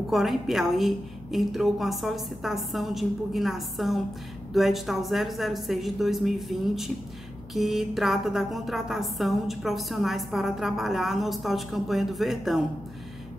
o Corém Piauí entrou com a solicitação de impugnação do edital 006 de 2020, que trata da contratação de profissionais para trabalhar no Hospital de Campanha do Verdão.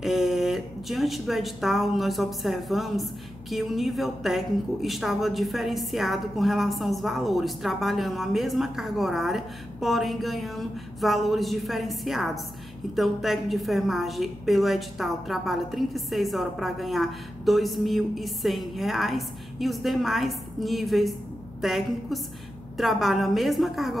É, diante do edital, nós observamos que o nível técnico estava diferenciado com relação aos valores, trabalhando a mesma carga horária, porém ganhando valores diferenciados. Então, o técnico de enfermagem, pelo edital, trabalha 36 horas para ganhar R$ 2.100 e os demais níveis técnicos trabalham a mesma carga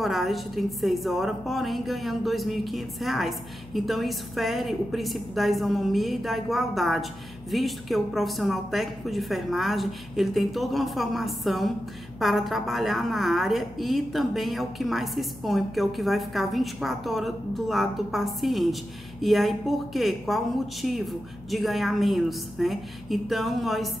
horária de 36 horas, porém ganhando R$ 2.500. Então, isso fere o princípio da isonomia e da igualdade, visto que o profissional técnico de enfermagem, ele tem toda uma formação para trabalhar na área e também é o que mais se expõe, porque é o que vai ficar 24 horas do lado do paciente. E aí, por quê? Qual o motivo de ganhar menos, né? Então, nós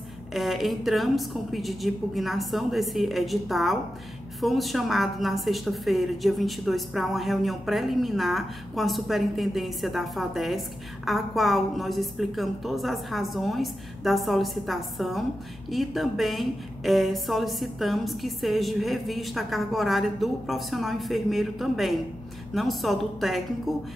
é, entramos com pedido de impugnação desse edital Fomos chamados na sexta-feira, dia 22, para uma reunião preliminar com a superintendência da FADESC, a qual nós explicamos todas as razões da solicitação e também é, solicitamos que seja revista a carga horária do profissional enfermeiro também, não só do técnico,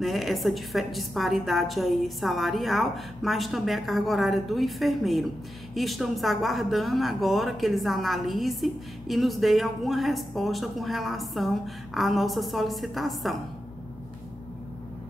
né, essa disparidade aí salarial, mas também a carga horária do enfermeiro. E estamos aguardando agora que eles analisem e nos deem alguma resposta com relação à nossa solicitação.